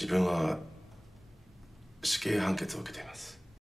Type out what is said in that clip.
自分は死刑判決を受けています。